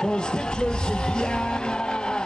constituency biara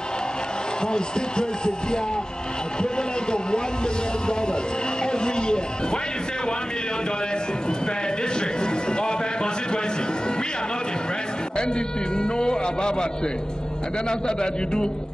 constituency biara equivalent of one million dollars every year. When you say one million dollars per district or per constituency, we are not impressed. NDC know about say, and then after that you do.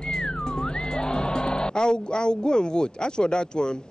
I'll, I'll go and vote. As for that one,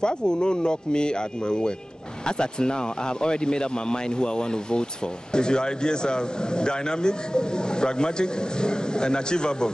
five will not knock me at my work. As at now, I have already made up my mind who I want to vote for. If your ideas are dynamic, pragmatic, and achievable,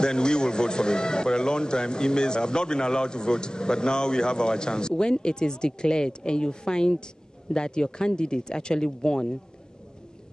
then we will vote for it. For a long time, emails have not been allowed to vote, but now we have our chance. When it is declared and you find that your candidate actually won,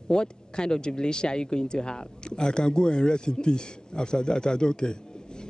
what kind of jubilation are you going to have? I can go and rest in peace. After that, I don't care.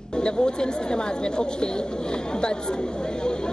The voting system has been okay, but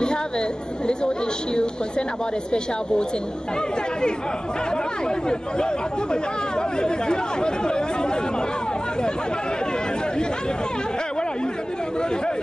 we have a little issue concerned about a special voting. Hey, what are you? Hey,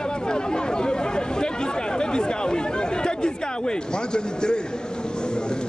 take this guy, take this guy away. Take this guy away. 123,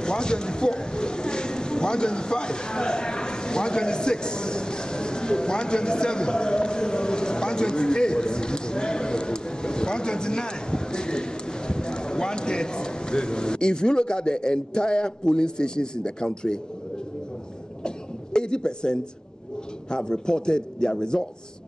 124, 125, 126, 127, 128, 129, 130. If you look at the entire polling stations in the country, 80% have reported their results.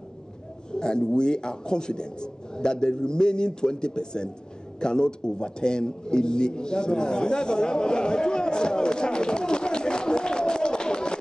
And we are confident that the remaining 20% cannot overturn any.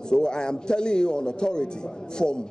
So I am telling you on authority from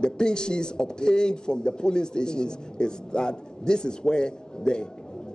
the pink sheets obtained from the polling stations is that this is where the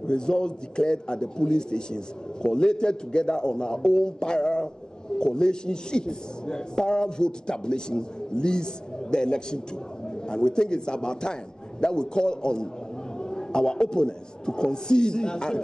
results declared at the polling stations collated together on our own para collation sheets, para vote tabulation leads the election to. And we think it's about time that we call on our opponents to concede and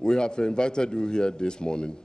We have invited you here this morning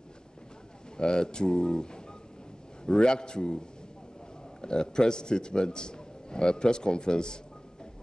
uh, to react to a press statement, a press conference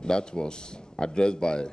that was addressed by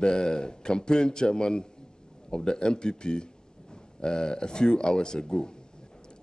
the campaign chairman of the NPP uh, a few hours ago.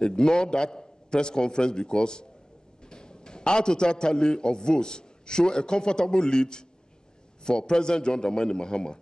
Ignore that press conference because our total tally of votes show a comfortable lead for President John Dramani Mahama.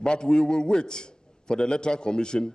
But we will wait for the electoral commission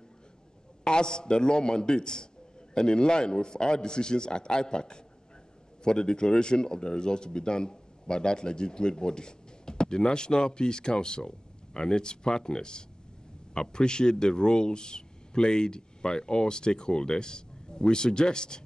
as the law mandates and in line with our decisions at IPAC for the declaration of the results to be done by that legitimate body. The National Peace Council and its partners appreciate the roles played by all stakeholders. We suggest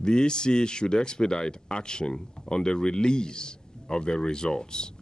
the EC should expedite action on the release of the results.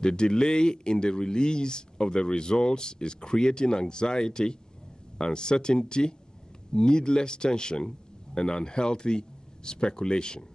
The delay in the release of the results is creating anxiety, uncertainty, needless tension, and unhealthy speculation.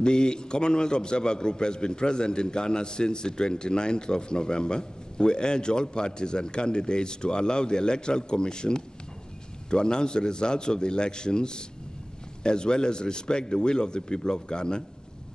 The Commonwealth Observer Group has been present in Ghana since the 29th of November. We urge all parties and candidates to allow the Electoral Commission to announce the results of the elections as well as respect the will of the people of Ghana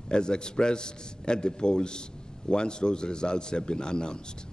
as expressed at the polls once those results have been announced.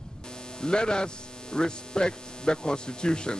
Let us respect the Constitution.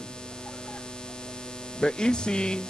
The EC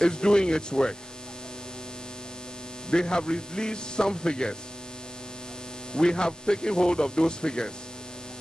is doing its work. They have released some figures. We have taken hold of those figures.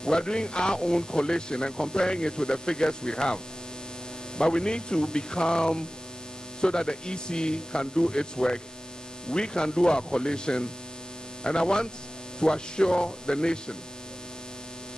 We are doing our own collation and comparing it with the figures we have. But we need to become so that the EC can do its work. We can do our collation. And I want to assure the nation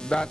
that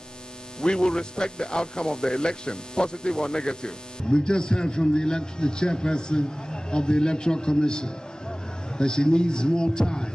we will respect the outcome of the election, positive or negative. We just heard from the, the chairperson of the Electoral Commission that she needs more time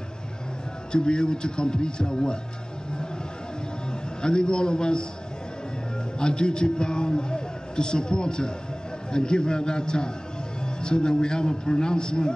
to be able to complete her work. I think all of us are duty bound to support her and give her that time so that we have a pronouncement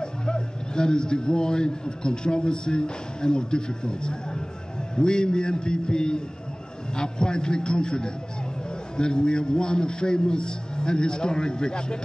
that is devoid of controversy and of difficulty. We in the NPP are quietly confident that we have won a famous and historic victory.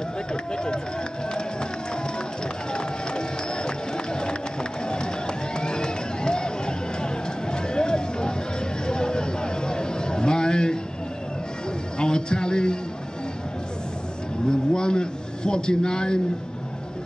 By our We have won 49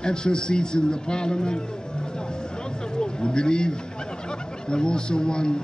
extra seats in the parliament. We believe we have also won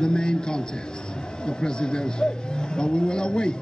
the main contest, the presidential. But we will await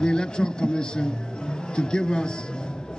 the Electoral Commission to give us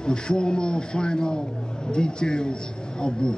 the formal, final details of both.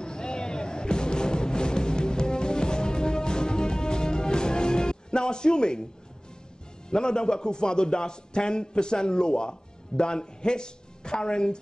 Now, assuming Nana Dankwa Akufo-Addo does 10% lower than his current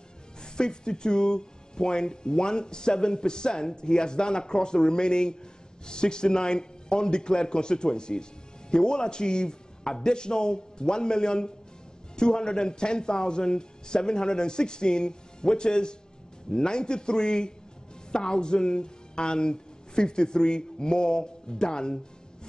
52.17% he has done across the remaining 69 undeclared constituencies, he will achieve additional 1,210,716, which is 93,053 more than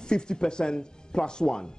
50% plus one.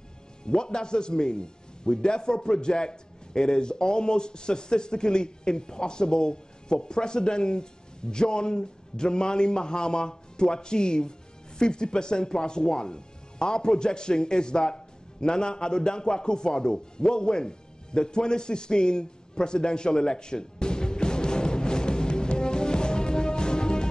What does this mean? We therefore project it is almost statistically impossible for President John Dramani Mahama to achieve 50% plus one. Our projection is that Nana Addo Dankwa Akufo-Addo will win the 2016 presidential election.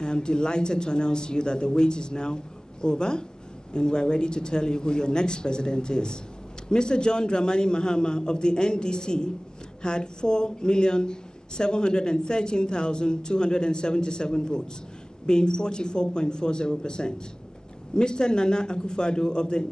I am delighted to announce to you that the wait is now over and we're ready to tell you who your next president is. Mr. John Dramani Mahama of the NDC had 4,713,277 votes, being 44.40%. Mr. Nana Akufo-Addo of the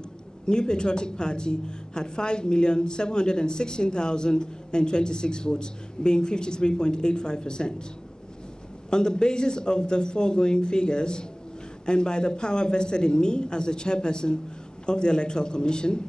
New Patriotic Party had 5,716,026 votes, being 53.85%. On the basis of the foregoing figures, and by the power vested in me as the chairperson of the Electoral Commission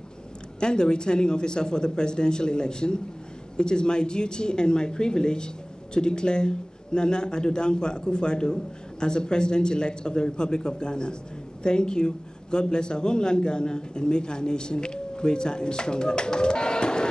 and the returning officer for the presidential election, it is my duty and my privilege to declare Nana Addo Dankwa Akufo-Addo as the president-elect of the Republic of Ghana. Thank you. God bless our homeland Ghana and make our nation greater and stronger.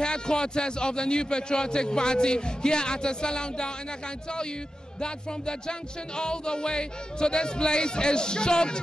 Headquarters of the New Patriotic Party, here at the Asylum Down, and I can tell you that from the junction all the way to this place is shocked.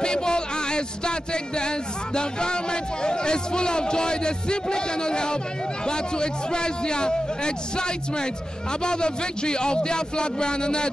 People are ecstatic. The, the environment is full of joy. They simply cannot help but to express their excitement about the victory of their flag bearer Nana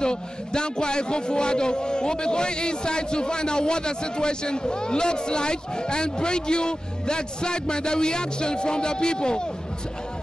Dankwa Akufo-Addo. We'll be going inside to find out what the situation looks like and bring you the excitement, the reaction from the people.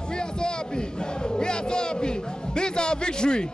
We are so happy. We are so happy. This is our victory.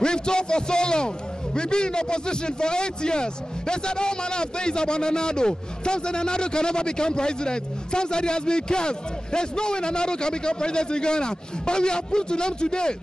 We've talked for so long. We've been in opposition for eight years. They said oh, all manner of things about Nana Addo. Some said Nana Addo can never become president. Some said he has been cursed. There's no way Nana Addo can become president in Ghana. But we have proved to them today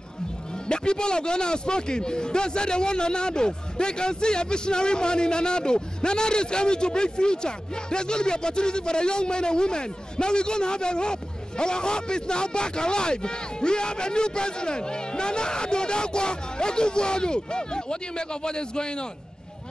the people of Ghana have spoken. They said they want Nana Addo. They can see a visionary man in Nana Addo. Nana Addo is coming to bring future. There's going to be opportunity for the young men and women. Now we're going to have a hope. Our hope is now back alive. We have a new president. Nana Addo Dankwa Akufo-Addo. What do you make of what is going on?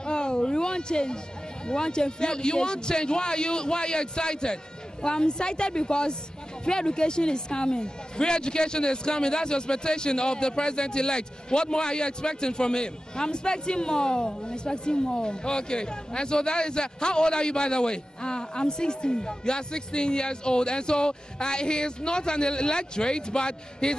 Oh, we want change. We want change. You, you want change. Why are you why are you excited? Well, I'm excited because free education is coming. Free education is coming. That's your expectation of the president-elect. What more are you expecting from him? I'm expecting more. I'm expecting more. Okay. And so that is, uh, how old are you, by the way? Uh, I'm 16. You are 16 years old. And so uh, he is not an electorate, but he's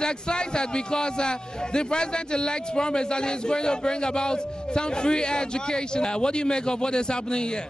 excited because uh, the president-elect promised that he's going to bring about some free education. Uh, what do you make of what is happening here?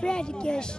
Free education.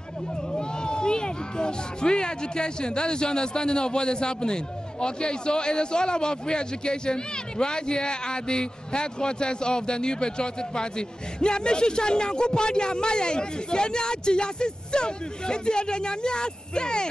Free education. Free education. That is your understanding of what is happening. Okay, so it is all about free education right here at the headquarters of the New Patriotic Party.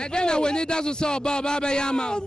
And then we need us to say Baba Yama.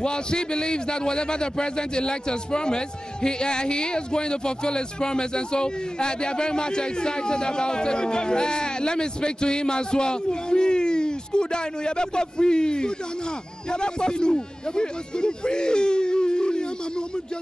Well, she believes that whatever the president-elect has promised, he, uh, he is going to fulfill his promise. And so uh, they are very much excited about it. Uh, let me speak to him as well. Free school dino, you better free. School dino, you better free. You better free.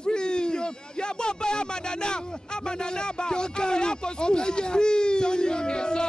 Free. Yeah, but by Amadana, Amadana, Okay, so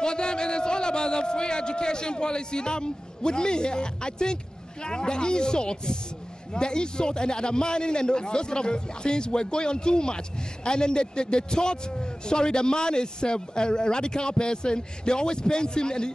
for them, it is all about about the free education policy. Um, with me, I think the insults the insult and the undermining and those kind of things were going on too much. And then they, they, they thought, sorry, the man is a, a, radical person. They always paint him in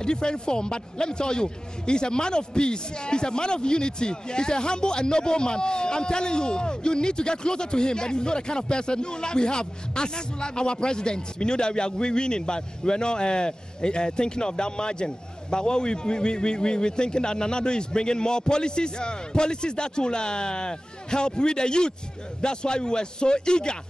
a, different form. But let me tell you, he's a man of peace. He's a man of unity. He's a humble and noble man. I'm telling you, you need to get closer to him and you know the kind of person we have as our president. We knew that we are winning, but we're not uh, uh, thinking of that margin. But what we, we, we, we, we're thinking that Nana Addo is bringing more policies, yeah. policies that will uh, help with the youth. Yeah. That's why we were so eager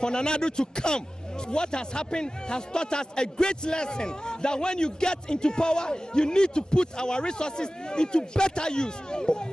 for Nana Addo to come. What has happened has taught us a great lesson that when you get into power, you need to put our resources into better use.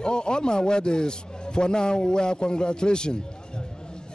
All, my word is, for now, we are congratulations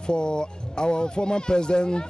for our former president,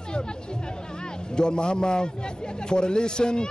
John Mahama, for releasing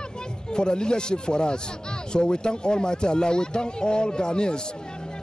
for the leadership for us. So we thank Almighty Allah. We thank all Ghanaians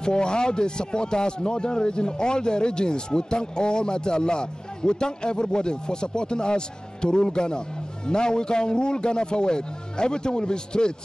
for how they support us, northern region, all the regions. We thank Almighty Allah. We thank everybody for supporting us to rule Ghana. Now we can rule Ghana forward. Everything will be straight.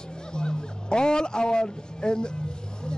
All our and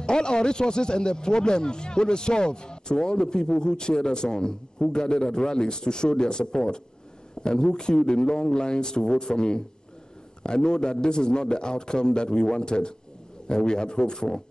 all our resources and the problems will be solved. To all the people who cheered us on, who gathered at rallies to show their support, and who queued in long lines to vote for me, I know that this is not the outcome that we wanted and we had hoped for.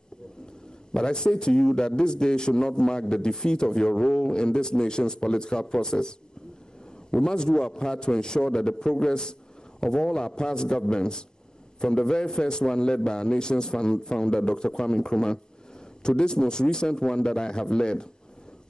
But I say to you that this day should not mark the defeat of your role in this nation's political process. We must do our part to ensure that the progress of all our past governments, from the very first one led by our nation's founder, Dr. Kwame Nkrumah, to this most recent one that I have led,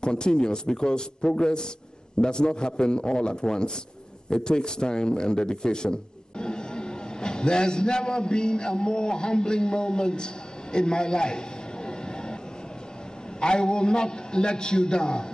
continues because progress does not happen all at once. It takes time and dedication. There's never been a more humbling moment in my life. I will not let you down.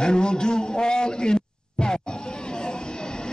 And will do all in power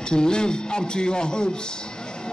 to live up to your hopes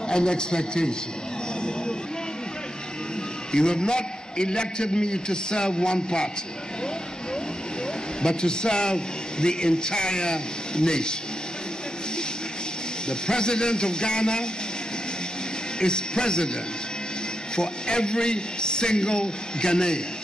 and expectations. You have not elected me to serve one party, but to serve the entire nation. The president of Ghana is president for every single Ghanaian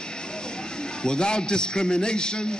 without discrimination,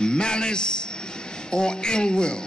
malice, or ill will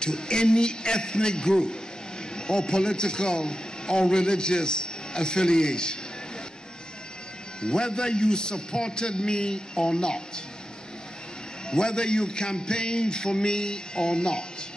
to any ethnic group or political or religious affiliation. Whether you supported me or not, whether you campaigned for me or not,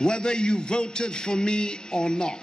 whether you voted for me or not,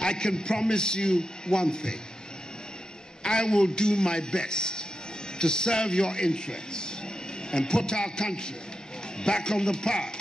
I can promise you one thing. I will do my best to serve your interests and put our country back on the path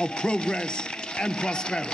of progress and prosperity.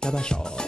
Tabasho.